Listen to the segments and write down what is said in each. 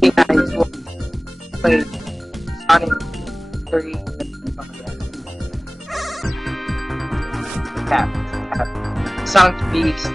Hey guys, we'll play Sonic 3. Cap, cap. Sonic Beast.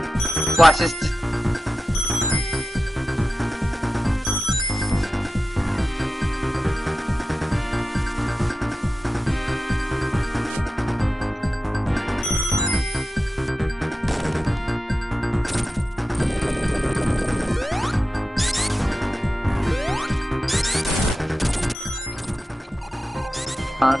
Song.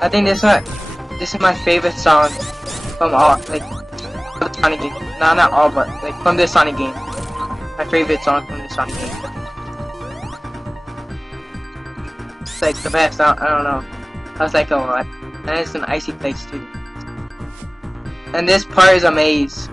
I think this one, this is my favorite song from all, like, the Sonic game. No, not all, but like from this Sonic game. My favorite song from this Sonic game. It's like the best. I, I don't know. I was like, oh, what? And it's an icy place too. And this part is a maze.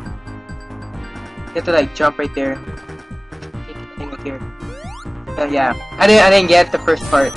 You have to like jump right there. Right here. But yeah, I didn't. I didn't get the first part.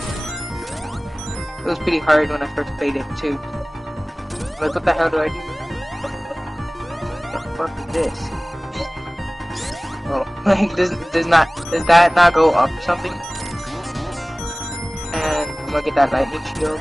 It was pretty hard when I first played it too. Like, what the hell do I do? What the fuck is this? Oh, like, does does not does that not go up or something? And I'm gonna get that lightning shield.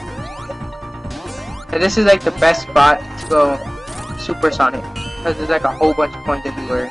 And this is like the best spot to go supersonic because there's like a whole bunch of coins everywhere.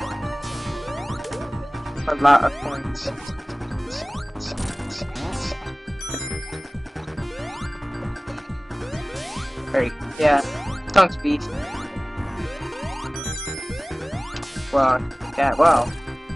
A lot of coins. Right, yeah. Stonks beast. Wow, yeah, wow.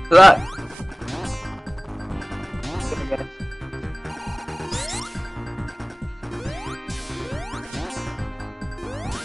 Good luck!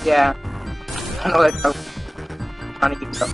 Yeah. I don't know what I'm trying to get up.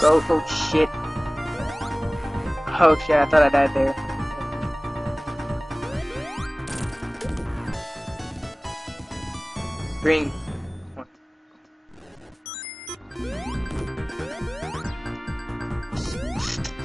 Go, oh shit. Oh shit, I thought I died there. Green.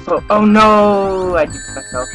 Oh, oh no! I jinxed myself.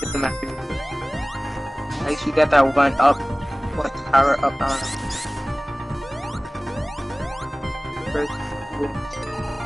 Get the map. At least we got that one up. What power up on. First,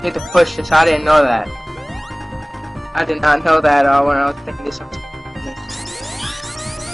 need to push this. I didn't know that. I did not know that uh, when I was thinking this.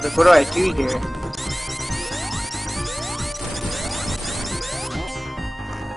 Like, what do I do here?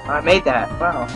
I made that. Wow.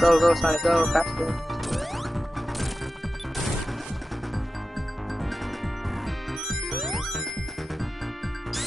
Go, go, Sonic, go, faster.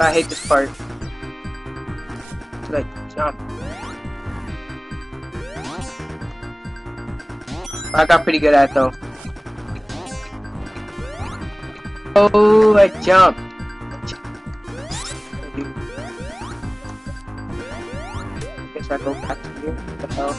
I hate this part. To like jump. I got pretty good at though. Oh, I jumped. Guess I go back to here. What the hell?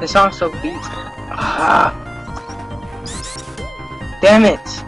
This song's so beat. Ah! Damn it!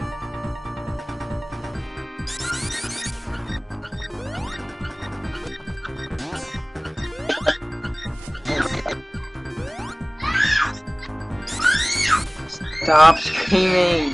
Stop screaming!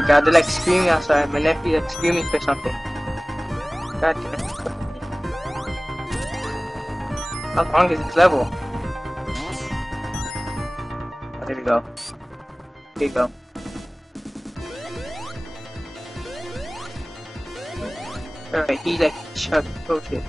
my god, they're like screaming outside. My nephew's like screaming for something. God damn. How long is this level? Oh, there we go. Here we go. Alright, he's like, shut, oh shit.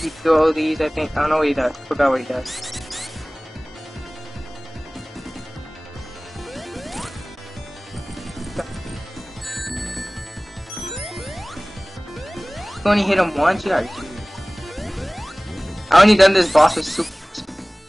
He all these, I think. I don't know what he does. Forgot what he does. Only hit him once, you gotta. I only done this boss with super.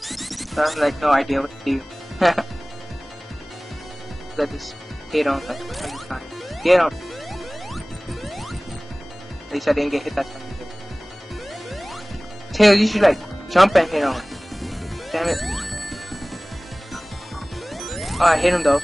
So I have like no idea what to do. Let this hit him like 100 times. Get him! At least I didn't get hit that time. Tail, you should like jump and hit on. Damn it. Oh, I hit him though.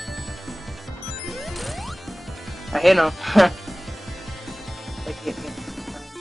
I hit him. like hit me.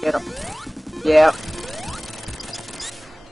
Get him. Yeah.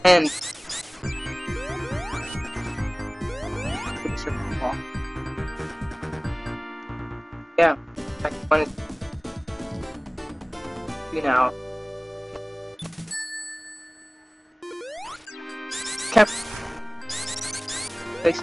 And yeah, I want to you know Thanks,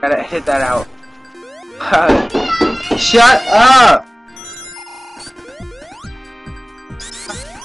Gotta hit that out. Shut up!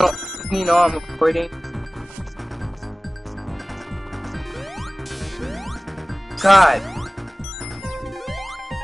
Oh, you know I'm recording. God.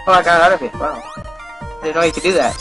Oh, I got out of it. Wow. I didn't know you could do that.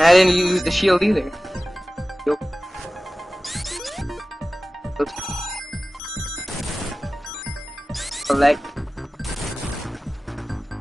I didn't use the shield either. Nope. Oops. Select.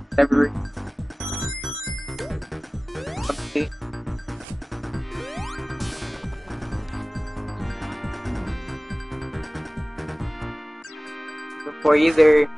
Whatever. Okay. Before either.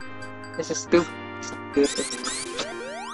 This is stupid. Stupid.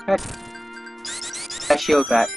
That shield back.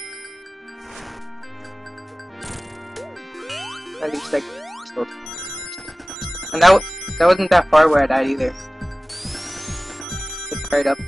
At least like. And that that wasn't that far where I died either. It's right up.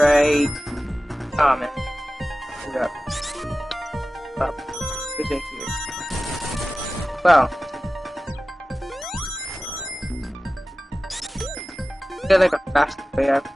Right. Oh man. Up. Up. Day here. Wow. Is like a fast way out?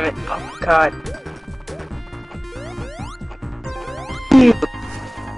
Damn it. Oh god.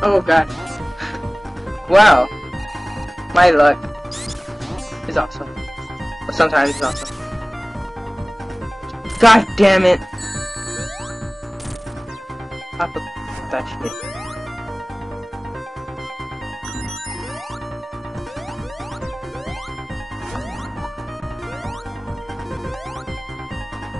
Oh god. Wow. My luck is awesome. But sometimes it's awesome. God damn it. I forgot that shit.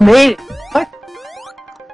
Made! What?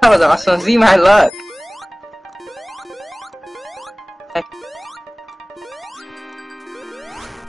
That was awesome. See my luck.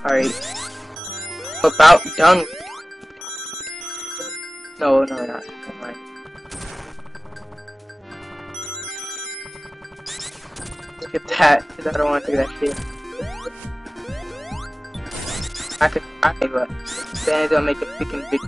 Alright. About done. No, no, not. Look at that, because I don't want to do that shit. I could try, but then it'll make a freaking big.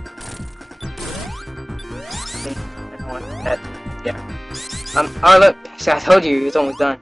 Don't that. Yeah. Um. Oh look, see, I told you, it's almost done.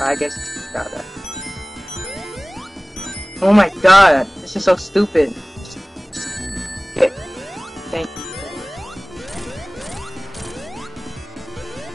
I guess got that. Oh my god, this is so stupid.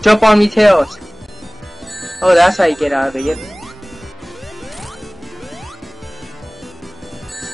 Jump on me, Tails. Oh, that's how you get out of it.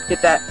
Get that.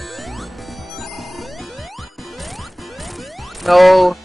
No.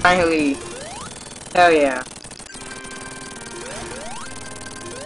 Finally. Hell yeah.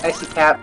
Icy cap.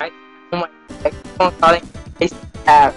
I, oh my, I keep on calling Icy cap.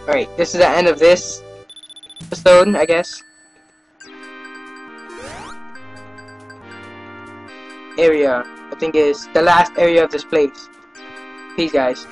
Alright, this is the end of this episode, I guess. Area, I think is the last area of this place. Peace, guys.